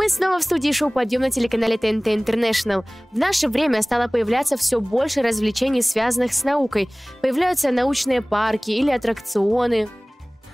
Мы снова в студии шоу «Подъем» на телеканале ТНТ International. В наше время стало появляться все больше развлечений, связанных с наукой. Появляются научные парки или аттракционы.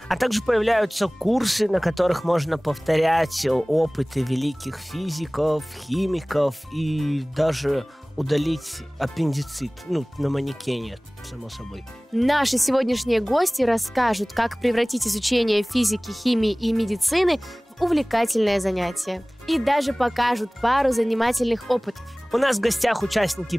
А также появляются курсы, на которых можно повторять опыты великих физиков, химиков и даже удалить аппендицит, ну, на манекене, само собой. Наши сегодняшние гости расскажут, как превратить изучение физики, химии и медицины увлекательное занятие. И даже покажут пару занимательных опытов. У нас в гостях участники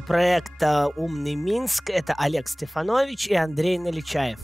проекта «Умный Минск». Это Олег Стефанович и Андрей Наличаев.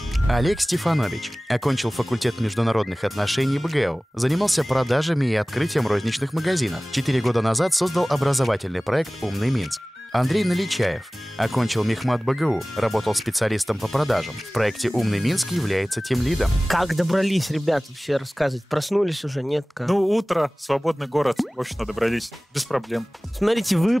Олег Стефанович окончил факультет международных отношений БГУ, занимался продажами и открытием розничных магазинов. Четыре года назад создал образовательный проект «Умный Минск». Андрей Наличаев окончил Мехмат БГУ, работал специалистом по продажам. В проекте «Умный Минск» является тем лидом. Как добрались, ребят, вообще рассказывать? Проснулись уже, нет? Как? Ну, утро, свободный город, в общем-то, добрались, без проблем. Смотрите, вы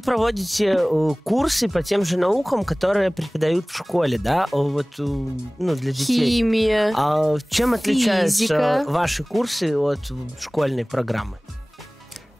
проводите э, курсы по тем же наукам, которые преподают в школе, да? Вот, э, ну, для детей. Химия. А чем отличаются Физика. ваши курсы от школьной программы?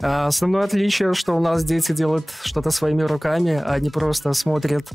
А Основное отличие, что у нас дети делают что-то своими руками, а не просто смотрят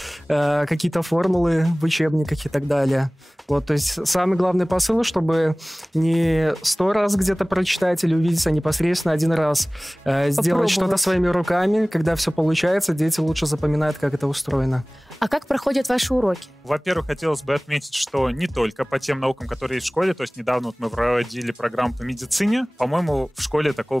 э, какие-то формулы в учебниках и так далее. Вот, то есть самый главный посыл, чтобы не сто раз где-то прочитать или увидеть, а непосредственно один раз э, сделать что-то своими руками. Когда все получается, дети лучше запоминают, как это устроено. А как проходят ваши уроки? Во-первых, хотелось бы отметить, что не только по тем наукам, которые есть в школе, то есть недавно вот мы проводили программу по медицине, по-моему, в школе такого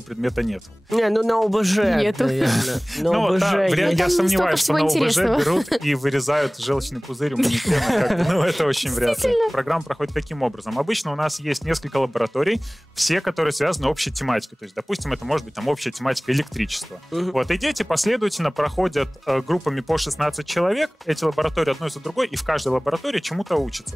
предмета нет. Не, ну на ОБЖ, Нету. наверное. На ну, ОБЖ да, вряд- я сомневаюсь, что на ОБЖ берут и вырезают желчный пузырь у манекена. Ну, это очень вряд ли. Программа проходит таким образом. Обычно у нас есть несколько лабораторий, все, которые связаны общей тематикой. То есть, допустим, это может быть там общая тематика электричества. Вот, и дети последовательно проходят э, группами по 16 человек, эти лаборатории одной за другой, и в каждой лаборатории чему-то учатся.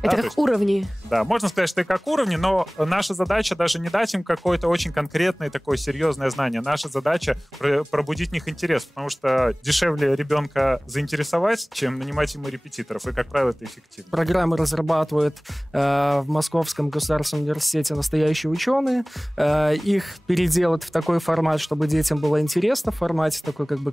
Это то как есть- уровни. да, можно сказать, что и как уровни, но наша задача даже не дать им какое-то очень конкретное такое серьезное знание. Наша задача пр- пробудить в них интерес, потому что дешевле ребенка заинтересовать, чем нанимать ему репетиторов, и, как правило, это эффективно. Программы разрабатывают э, в Московском государственном университете настоящие ученые. Э, их переделать в такой формат, чтобы детям было интересно в формате такой как бы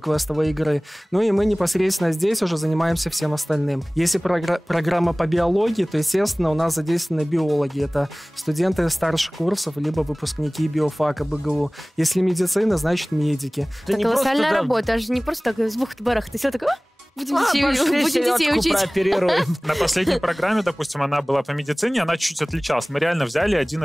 квестовой игры. Ну и мы непосредственно здесь уже занимаемся всем остальным. Если програ- программа по биологии, то, естественно, у нас задействованы биологи. Это студенты старших курсов, либо выпускники биофака БГУ. Если медицина, значит медики. Это не просто, колоссальная да, работа, аж не просто так с бухт-барах. Ты все такой, «А, будем А, детей, пошли будем детей учить. прооперируем. На последней программе, допустим, она была по медицине, она чуть отличалась. Мы реально взяли один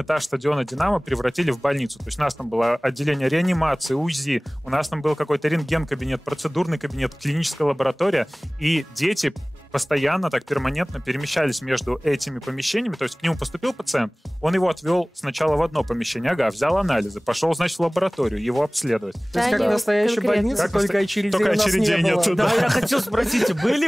этаж стадиона «Динамо», превратили в больницу. То есть у нас там было отделение реанимации, УЗИ, у нас там был какой-то рентген-кабинет, процедурный кабинет, клиническая лаборатория, и дети постоянно, так перманентно перемещались между этими помещениями. То есть к нему поступил пациент, он его отвел сначала в одно помещение, ага, взял анализы, пошел, значит, в лабораторию, его обследовать. То есть Да, как настоящая больница, Как только очередей только у нас очередей не было. нету, Да, Да. я хотел спросить, были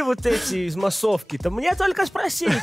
вот эти из массовки-то? Мне только спросить.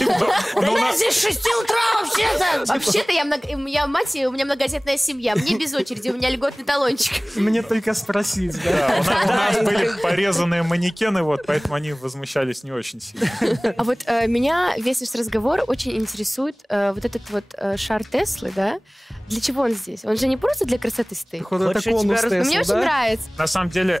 Да Ну, я здесь с 6 утра вообще-то. Вообще-то я, много, я мать, и у меня многодетная семья. Мне без очереди, у меня льготный талончик. Мне только спросить, да. Да, у нас, у нас были порезанные манекены, вот, поэтому они возмущались не очень сильно. А вот э, меня весь наш разговор очень интересует э, вот этот вот э, шар Теслы, да? Для чего он здесь? Он же не просто для красоты стоит. Походу, это конус Тесла, мне очень нравится. На самом деле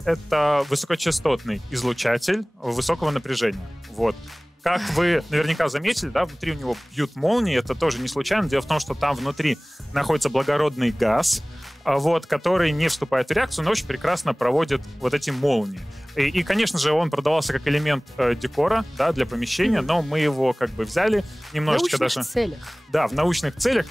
это высокочастотный излучатель высокого напряжения. Вот. Как вы наверняка заметили, да, внутри у него бьют молнии, это тоже не случайно. Дело в том, что там внутри находится благородный газ, вот, который не вступает в реакцию, но очень прекрасно проводит вот эти молнии. И, и, конечно же, он продавался как элемент э, декора, да, для помещения, но мы его как бы взяли В немножечко научных даже... целях. Да, в научных целях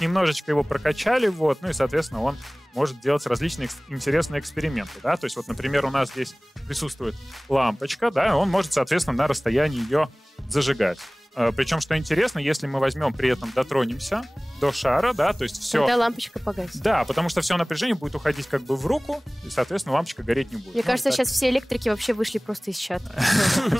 немножечко его прокачали, вот, ну и, соответственно, он может делать различные интересные эксперименты, да, то есть вот, например, у нас здесь присутствует лампочка, да, он может, соответственно, на расстоянии ее зажигать. Э, Причем, что интересно, если мы возьмем при этом, дотронемся до шара, да, то есть все... Когда лампочка погасит. Да, потому что все напряжение будет уходить как бы в руку, и, соответственно, лампочка гореть не будет. Мне Ну, кажется, так. сейчас все электрики вообще вышли просто из чата.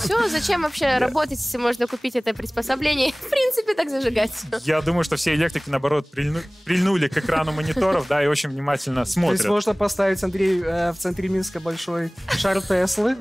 Все, зачем вообще работать, если можно купить это приспособление? В принципе, так зажигать. Я думаю, что все электрики, наоборот, прильну- прильнули к экрану мониторов, да, и очень внимательно То есть смотрят. можно поставить, Андрей, э, в центре Минска большой шар Теслы.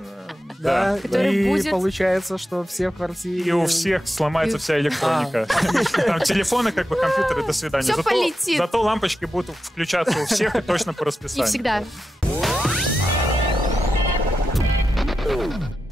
Да, Который и будет- получается, что все в квартире... И у всех сломается вся электроника. Там телефоны, как бы компьютеры, до свидания. Всё Зато- полетит. Зато лампочки будут включаться у всех и точно по И расписанию. всегда.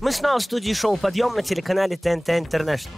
Мы снова в студии шоу «Подъем» на телеканале ТНТ Интернешнл.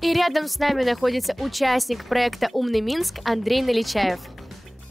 И рядом с нами находится участник проекта «Умный Минск» Андрей Наличаев.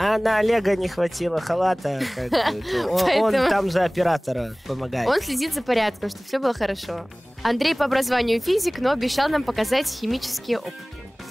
А на Олега не хватило халата. Он там за оператора помогает. Он следит за порядком, чтобы все было хорошо. Андрей по образованию физик, но обещал нам показать химические опыты.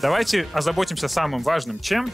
Давайте озаботимся самым важным. Чем?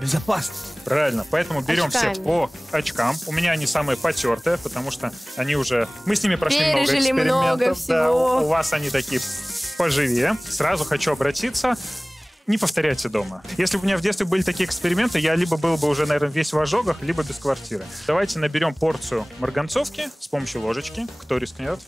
Безопасность. Правильно. Поэтому берем Очками. всех по очкам. У меня они самые потертые, потому что они уже... Мы с ними прошли Пережили много много экспериментов. да. всего. у, у вас они такие поживее. Сразу хочу обратиться. Не повторяйте дома. Если бы у меня в детстве были такие эксперименты, я либо был бы уже, наверное, весь в ожогах, либо без квартиры. Давайте наберем порцию марганцовки с помощью ложечки. Кто рискнет?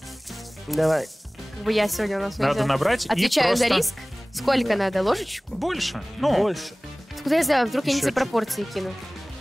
Давай. Как бы я сегодня у нас Надо нельзя. набрать и Отвечаю за просто риск. Сколько надо? Ложечку? Больше. Ну, Больше. Куда я знаю? Вдруг я не Еще те пропорции кину.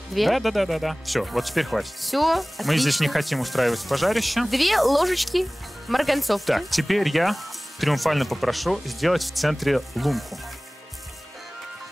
Две? да, да, да, да, да. Все, вот теперь хватит. Все, Мы здесь не хотим устраивать пожарище. Две ложечки марганцовки. Так, теперь я триумфально попрошу сделать в центре лунку.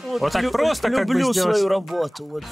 Вот так просто как бы Люблю сделать. свою работу. Вот.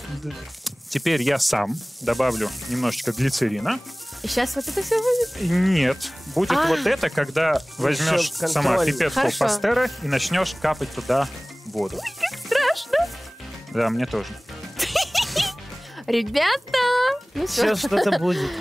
Теперь я сам добавлю немножечко глицерина. И сейчас вот это все будет. Нет, будет А. вот это, когда возьмешь сама пипетку Хорошо. пастера и начнешь капать туда воду. Как страшно. Да, мне тоже. Ребята! Ну все. Сейчас что-то будет.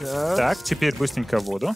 Так, Так, теперь быстренько воду.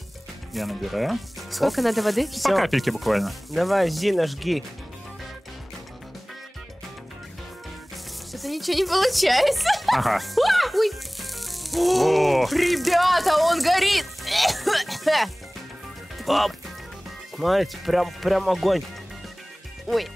Я набираю. Сколько надо воды? По Всё. капельке буквально. давай, Зина, жги. Что-то ничего не получается. Ага. Ой, О, ребята, он горит! Оп. Смотрите, прям, прям огонь. Ой.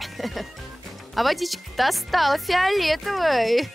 А водичка-то стала фиолетовой.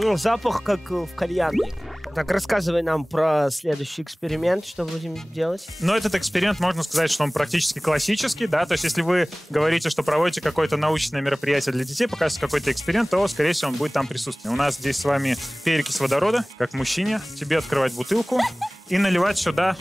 Ну, запах как в кальянной. Так, рассказывай нам про следующий эксперимент, что будем делать. Но этот эксперимент, можно сказать, что он практически классический, да, то есть если вы говорите, что проводите какое-то научное мероприятие для детей, показываете какой-то эксперимент, то, скорее всего, он будет там присутствовать. У нас здесь с вами перекись водорода, как мужчине, тебе открывать бутылку и наливать сюда.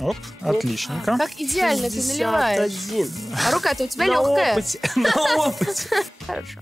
Оп, отличненько. Как идеально ты наливаешь. 61. А рука-то у тебя На легкая. опыте, на опыте. Хорошо.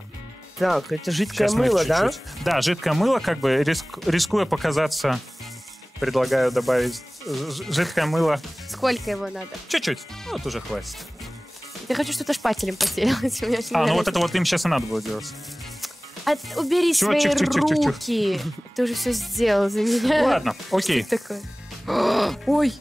Так, это жидкое Сейчас мы мыло, да? чуть-чуть- Да, жидкое мыло, как бы риск- рискуя показаться, предлагаю добавить жидкое мыло Сколько его надо? чуть-чуть. Ну, Вот уже хватит. Я хочу что-то шпателем очень А, ну вот это вот им сейчас и надо было делать. От- убери свои руки. Ты уже все сделал за меня. Ладно, окей, Что такое? Ой,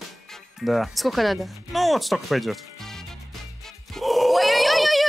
да. сколько надо? Ну вот столько пойдет. Ой-ой-ой-ой-ой.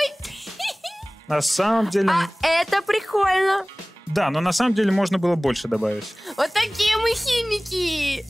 На самом деле... А это прикольно. Да, но на самом деле можно было больше добавить. Вот такие мы химики.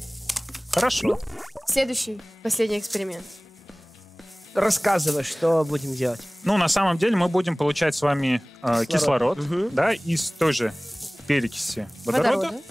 Хорошо. Следующий, последний эксперимент. Рассказывай, что будем делать. Ну, на самом деле мы будем получать с вами э, кислород, Мгм. да, из той же перекиси водорода, Водорода.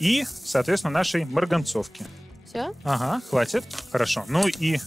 и, соответственно, нашей марганцовки. Все? Ага, хватит. Хорошо. Ну и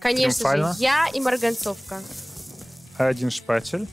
Конечно же, я и марганцовка. Один шпатель.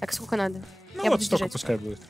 Так, сколько надо? Ну Я вот столько пускай будет.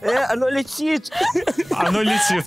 Э, оно летит. Оно летит.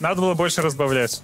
Надо было больше разбавлять.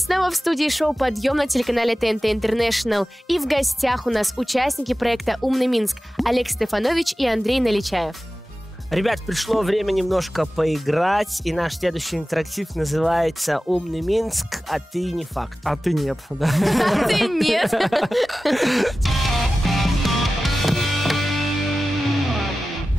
Снова в студии шоу «Подъем» на телеканале ТНТ Интернешнл. И в гостях у нас участники проекта «Умный Минск» Олег Стефанович и Андрей Наличаев. Ребят, пришло время немножко поиграть, и наш следующий интерактив называется «Умный Минск, а ты не факт». А ты нет, да. А ты нет.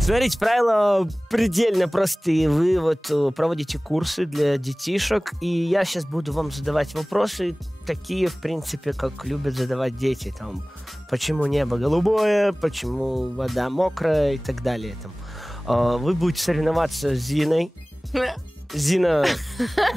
Смотрите, правила предельно простые. Вы вот э, проводите курсы для детишек, и я сейчас буду вам задавать вопросы, такие, в принципе, как любят задавать дети. Там, почему небо голубое, почему вода мокрая и так далее. Там. А, Вы будете соревноваться с Зиной. Зина,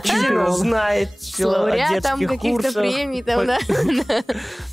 Зина знает все о детских каких-то курсах. премий там, да?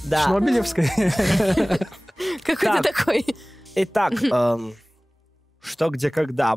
Да. Шнобелевская. Какой-то Так. такой. Итак, эм, что, где, когда.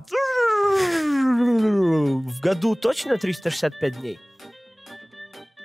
в году точно 365 дней?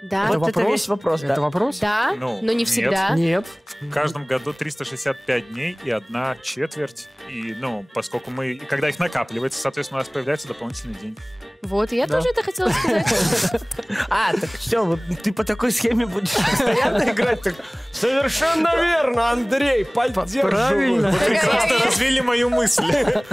Да. Это вот это вопрос? весь вопрос, Это да. вопрос? Да, Ну, но не нет. всегда. Нет. В каждом году 365 дней и одна четверть. И, ну, поскольку мы, и когда их накапливается, соответственно, у нас появляется дополнительный день. Вот, я Да. тоже это хотела сказать. А, так все, ты по такой схеме будешь постоянно играть. Так, Совершенно верно, Андрей, поддерживаю. правильно. Вы я- прекрасно я- развили мою мысль.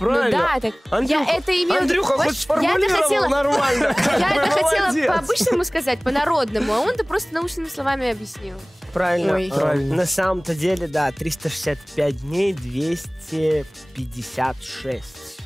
Ну Правильно. да, так я Андрюха, это имела... Андрюха хоть Я это сформулировал нормально. Я это хотела по-обычному сказать, по-народному, а он-то просто научными словами объяснил. Правильно. Ой. А, Правильно. На самом-то деле, да, 365 дней 256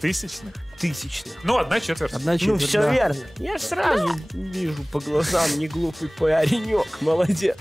Тысячных. тысячных. Ну, одна четверть. Одна Ну, четверть, все да. верно. Я ж сразу вижу по глазам не глупый паренек. Молодец.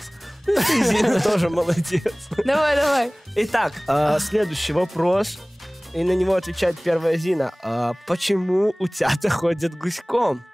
Ты, Зина, тоже молодец. Давай, давай. Итак, а, следующий вопрос. И на него отвечает первая Зина. А почему утята ходят гуськом?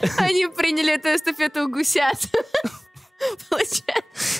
Они приняли эту эстафету у гусят. Получается.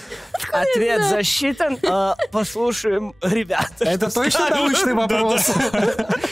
Ответ засчитан. А, послушаем ребят. Это точно научный вопрос?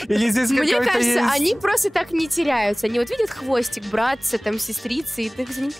Или здесь Мне какой-то кажется, есть... они просто так не теряются. Они вот видят хвостик братца, там, сестрицы, и так за ним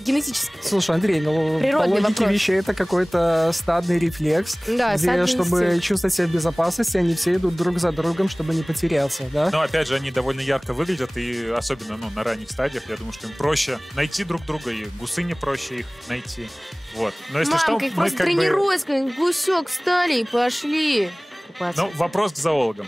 генетически. Слушай, Андрей, ну по Природный логике вопрос. вещей это какой-то стадный рефлекс, Да, где, стадный чтобы инстинкт. чувствовать себя в безопасности, они все идут друг за другом, чтобы не потеряться, да? Но опять же, они довольно ярко выглядят, и особенно ну, на ранних стадиях, я думаю, что им проще найти друг друга, и гусыне проще их найти. Вот. Но если что, Мамка их мы просто как бы... гусек встали и пошли купаться. Ну, вопрос к зоологам.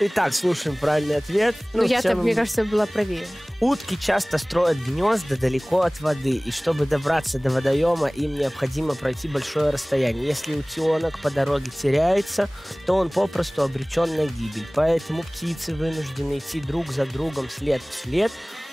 Итак, слушаем правильный ответ. Ну, в я так, целом, мне кажется, была правее. Утки часто строят гнезда далеко от воды, и чтобы добраться до водоема, им необходимо пройти большое расстояние. Если утенок по дороге теряется, то он попросту обречен на гибель. Поэтому птицы вынуждены идти друг за другом след в след.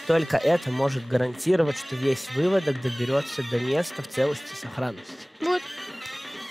Только это может гарантировать, что весь выводок доберется до места в целости и сохранности. Вот.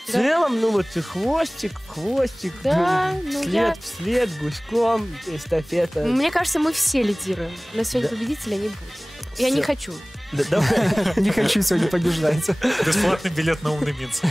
В Да. целом, ну вот и хвостик, хвостик, Да, ну след я- в след, гуськом, эстафета. Мне кажется, мы все лидируем. На сегодня Да. победителя не будет. Я не хочу. Да, давай. Не хочу сегодня побеждать. Бесплатный билет на умный Минск.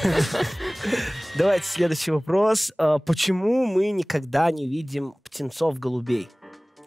Давайте следующий вопрос. А, Почему мы никогда не видим птенцов-голубей?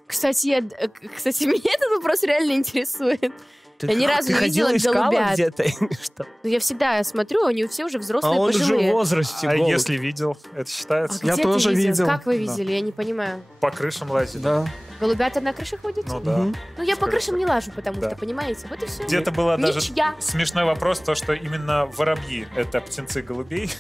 Кстати, я, э, кстати, меня этот вопрос реально интересует. Ты, Я ни разу ты не видела голубят. где-то? что? Ну, я всегда смотрю, они все уже А взрослые, он уже в пожилые. возрасте, А голубь. если видел, это А считается? Я где тоже ты видел? видел. Как вы Да. видели? Я не понимаю. По крышам лазили. Да. Голубята на крыше ходят? Ну да. Мгм. Ну, я по крышам не лажу, потому Да. что, понимаете, вот и все. Где-то было даже смешной вопрос, то, что именно воробьи — это птенцы голубей.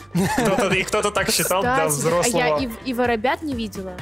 Кто-то- И кто-то так считал для Кстати, а я взрослого. и, воробят не видела,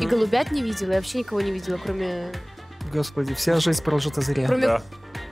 и голубят не видела, и вообще никого не видела, кроме, Господи, вся жизнь прожита зря. кроме Да.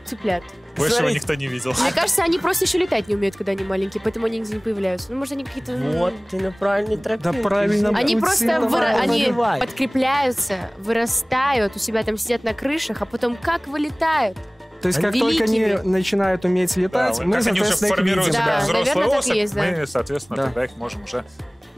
цыплят. Большего Смотрите. никто не видел. Мне кажется, они просто еще летать не умеют, когда они маленькие, поэтому они нигде не появляются. Ну, может, они какие-то... м, Вот, ты на правильной тропе. правильно. Они просто выра- давай, они наливай. подкрепляются, вырастают, у себя там сидят на крышах, а потом как вылетают. То есть, как Великими. только они начинают уметь Да, летать, вот мы, как они уже соответственно, их формируют видим. себя Да, наверное, так и особь, есть, да. мы, соответственно, Да. тогда их можем уже...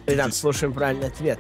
Итак, слушаем правильный ответ.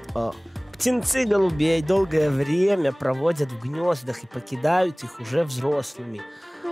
Птенцы голубей долгое время проводят в гнездах и покидают их уже взрослыми.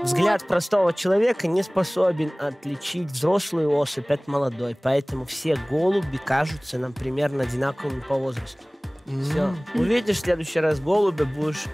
Взгляд простого человека не способен отличить взрослую особь от молодой, поэтому все голуби кажутся нам примерно одинаковыми по возрасту. Все. Увидишь в следующий раз голубя, будешь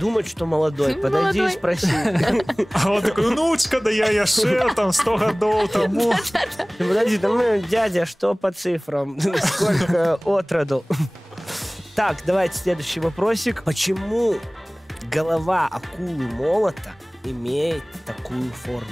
думать, что молодой. Подойди молодой. и спроси. А он такой, внучка, да я яше, там, 100 годов тому. Подожди, да мы, дядя, что по цифрам? Сколько от роду? Так, давайте следующий вопросик. Почему голова акулы молота имеет такую форму?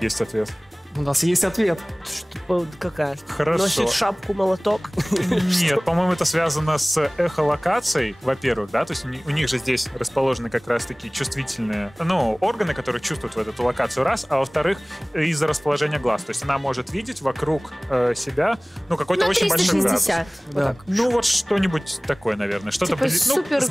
Есть ответ. У нас есть ответ. Что, какая? Хорошо. Носит шапку молоток? Нет, по-моему, это связано с эхолокацией, во-первых, да, то есть у ни- у них же здесь расположены как раз-таки чувствительные, ну, органы, которые чувствуют вот эту локацию, раз, а во-вторых, из-за расположения глаз, то есть она может видеть вокруг э, себя, ну, какой-то Ну, очень большой градус. 360. Вот Да. так. Ну, вот что-нибудь такое, наверное, что-то Типа бли- ну, с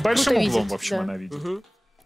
большим углом, видит, в общем, да. она видит. Мгм.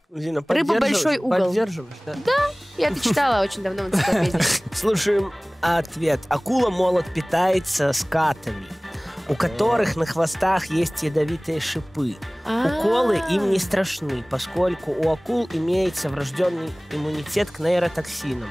Зина, Рыба большой угол. Поддерживаешь, да? Я это читала очень давно в энциклопедии. Слушаем ответ. Акула молот питается скатами, у которых на хвостах есть ядовитые шипы. Уколы им не страшны, поскольку у акул имеется врожденный иммунитет к нейротоксинам.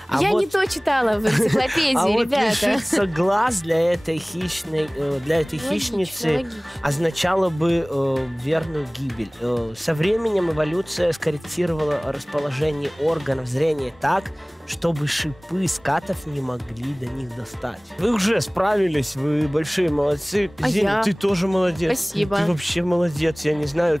А Я вот- не то читала в энциклопедии, А вот ребята. лишиться глаз для этой хищной, э, для этой Логично, хищницы логично. означало бы э, верную гибель. Э, со временем эволюция скорректировала расположение органов зрения так, чтобы шипы скатов не могли до них достать. Вы уже справились, вы большие молодцы. А Зина, я? ты тоже молодец. Спасибо. Ты вообще молодец, я не знаю,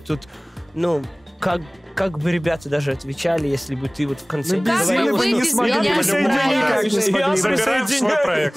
тут, ну, как как бы ребята даже отвечали, если бы ты вот в конце Ну, не Как без бы Зины что- без смогли справились? никак не Я смогли. Забираем свой проект.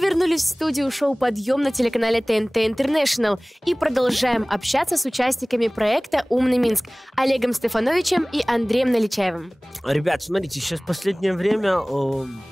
Вернулись в студию шоу «Подъем» на телеканале ТНТ Интернешнл и продолжаем общаться с участниками проекта «Умный Минск» Олегом Стефановичем и Андреем Наличаевым. Ребят, смотрите, сейчас в последнее время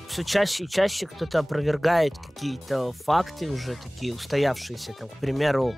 все чаще и чаще кто-то опровергает какие-то факты уже такие устоявшиеся. Там, к примеру,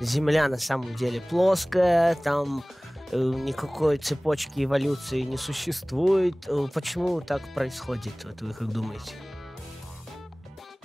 Земля на самом деле плоская, там э, никакой цепочки эволюции не существует. Э, Почему так происходит? Вот вы как думаете?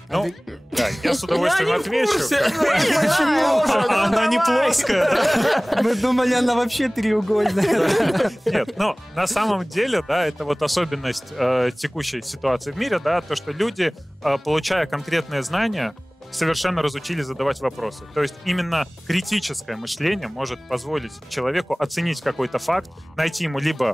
Ну, да, я с удовольствием отвечу. А Она не плоская, да? Мы думали, она вообще треугольная. Нет, но на самом деле, да, это вот особенность э, текущей ситуации в мире, да, то, что люди, э, получая конкретные знания, совершенно разучились задавать вопросы. То есть именно критическое мышление может позволить человеку оценить какой-то факт, найти ему либо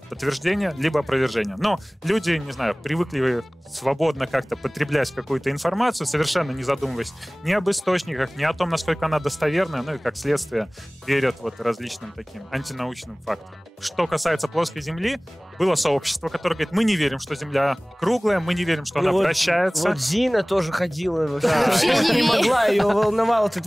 подтверждение, либо опровержение. Но люди, не знаю, привыкли свободно как-то потреблять какую-то информацию, совершенно не задумываясь ни об источниках, ни о том, насколько она достоверная, ну и как следствие верят вот различным таким антинаучным фактам. Что касается плоской Земли, было сообщество, которое говорит, мы не верим, что Земля круглая, мы не верим, что она Ну вот- вращается. Вот Зина тоже ходила. вообще. Вообще Она не. Могла, ее волновал этот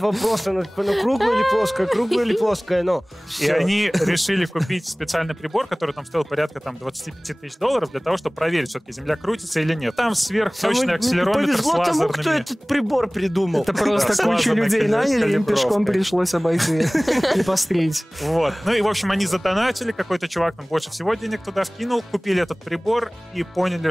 вопрос, она, типа, ну круглая или плоская, круглая или плоская, ну. И они решили купить специальный прибор, который там стоил порядка там 25 тысяч долларов, для того, чтобы проверить, все-таки Земля крутится или нет. Там сверхточный акселерометр с Повезло тому, кто лазерными. этот прибор придумал. Это просто лазерной людей наняли, им пешком пришлось обойти и пострить. Вот. Ну и, в общем, они задонатили, какой-то чувак там больше всего денег туда вкинул, купили этот прибор и поняли,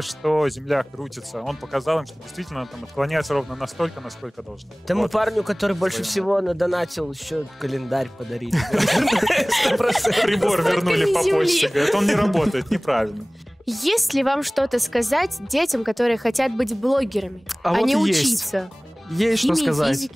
что Земля крутится. Он показал им, что действительно там отклоняется ровно настолько, насколько должна. Тому Вот. парню, который больше Своему. всего надонатил, еще календарь подарили. Прибор вернули по почте. Говорят, он не работает, неправильно. Есть ли вам что-то сказать детям, которые хотят быть блогерами, А а, вот не есть. учиться? Есть что сказать.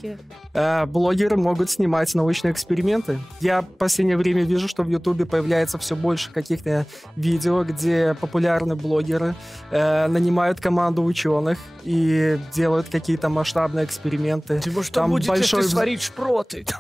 Э, Блогеры могут снимать научные эксперименты. Я в последнее время вижу, что в Ютубе появляется все больше каких-то видео, где популярные блогеры э, нанимают команду ученых и делают какие-то масштабные эксперименты. Ты может, Там будет большой если вз- сварить шпроты.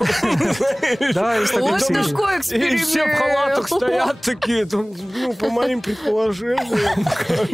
Да, такой Вот такой И все в халатах стоят такие, там, ну, по моим предположениям.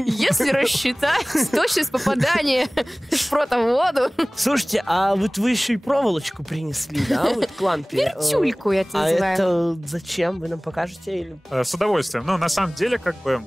Если рассчитать точность попадания шпрота в воду, Слушайте, а вот вы еще и проволочку принесли, да, вот к лампе? тюльку я это А называю. это зачем? Вы нам покажете? Или... Э, С удовольствием. Но на самом деле, как бы,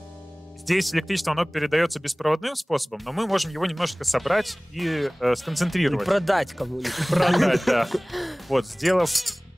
здесь электричество, оно передается беспроводным способом, но мы можем его немножко собрать и э, сконцентрировать. Продать кому-нибудь. Продать, да. Вот, сделав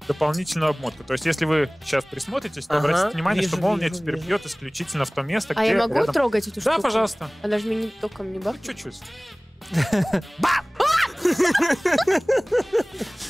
дополнительную обмотку. То есть, если вы сейчас присмотритесь, то Ага, обратите внимание, вижу, что молния вижу, теперь вижу. бьет исключительно в то место, А где я могу рядом- трогать эту штуку? Да, пожалуйста. Она же мне не током не бахнет. Чуть-чуть.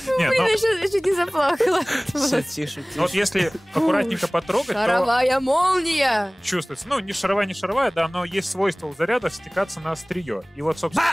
Блин, Нет, ну, я чуть- чуть не заплакала. Все, тише, ну вот тише. если аккуратненько потрогать, то Шаровая молния! чувствуется. Ну, не шаровая, не шаровая, да, но есть свойство у заряда стекаться на острие. И вот, собственно,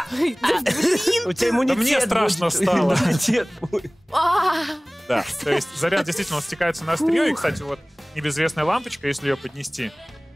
У тебя иммунитет мне страшно стало. А, Да, то есть заряд действительно стекается на острие. И, кстати, вот небезвестная лампочка, если ее поднести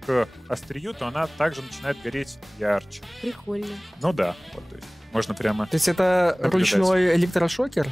к острию, то она также начинает гореть ярче. Прикольно. Ну да, вот, то есть можно прямо... То есть это Наблюдать. ручной электрошокер?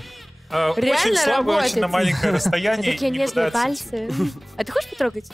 э, очень Реально очень работает. на маленькое расстояние. Такие нежные пальцы. А ты хочешь потрогать?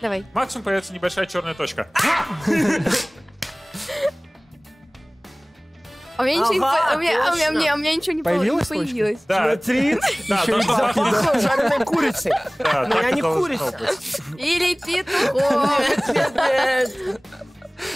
Давай. Максимум появится небольшая черная точка. А у меня ничего не у меня- а у меня- точно. у меня- у меня ничего не по- Появилась не точка? появилось. Да, Смотри, Еще и запах, жареной курицей. Да, Но я не курица. Или петухом.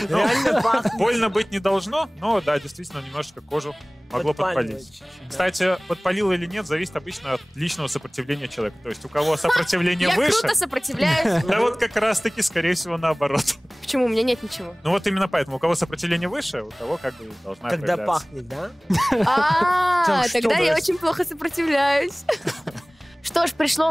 Ну. Больно быть не должно, но да, действительно, немножечко кожу могло подпалить. чуть-чуть, да. Кстати, подпалило или нет, зависит обычно от личного сопротивления человека. То есть у кого сопротивление Я выше, круто сопротивляюсь. да вот как раз-таки, скорее всего, наоборот. Почему? У меня нет ничего. Ну вот именно поэтому. У кого сопротивление выше, у того как бы должна Когда пахнет, да? А, тогда я очень плохо сопротивляюсь. Что ж, пришло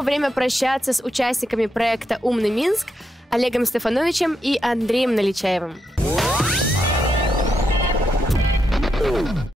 время прощаться с участниками проекта «Умный Минск» Олегом Стефановичем и Андреем Наличаевым.